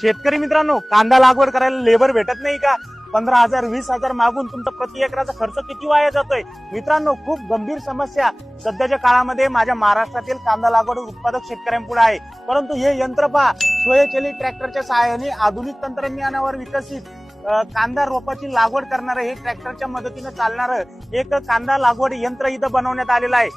शेतकरी मित्रांनो कांदा लागवड करायला लेबर भेटत नाही का? पंधरा हजार वीस हजार मागून तुमचा प्रति एकराचा खर्च किती वाया जातोय? मित्रांनो खूप गंभीर समस्या सध्याच्या काळामध्ये माझ्या महाराष्ट्रातील कांदा लागवड उत्पादक शेतकऱ्यांपुढे आहे. परंतु हे यंत्र पहा स्वयंचलित ट्रॅक्टरच्या सहाय्याने आधुनिक तंत्रज्ञानावर विकसित कांदा रोपाची लागवड करणारं हे ट्रॅक्टरच्या मदतीनं चालणारं एक कांदा लागवड यंत्र इथं बनवण्यात आलेलं आहे.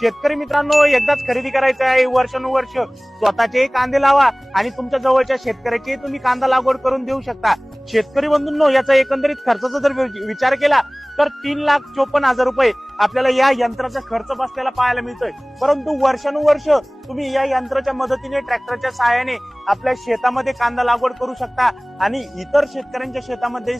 शेतकरी मित्रांनो एकदाच खरेदी करायचं आहे. वर्षानुवर्ष स्वतःचे कांदे लावा आणि तुमच्या जवळच्या शेतकऱ्याचे तुम्ही कांदा लागवड करून देऊ शकता. शेतकरी बंधूंनो याचा एकंदरीत खर्चाचा जर विचार केला तर तीन लाख चोपन्न हजार रुपये आपल्याला या यंत्राचा खर्च बसलेला पाहायला मिळतोय. परंतु वर्षानुवर्ष तुम्ही या यंत्राच्या मदतीने ट्रॅक्टरच्या सहाय्याने आपल्या शेतामध्ये कांदा लागवड करू शकता आणि इतर शेतकऱ्यांच्या शेतामध्ये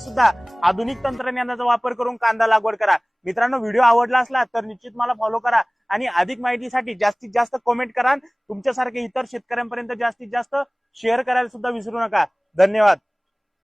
सुद्धा आधुनिक तंत्रज्ञानाचा वापर करून कांदा लागवड करा. मित्रांनो व्हिडिओ आवडला असला तर निश्चित मला फॉलो करा आणि अधिक माहितीसाठी जास्तीत जास्त कमेंट करा तुमच्यासारखे इतर शेतकऱ्यांपर्यंत जास्तीत जास्त शेअर करायला सुद्धा विसरू नका. धन्यवाद.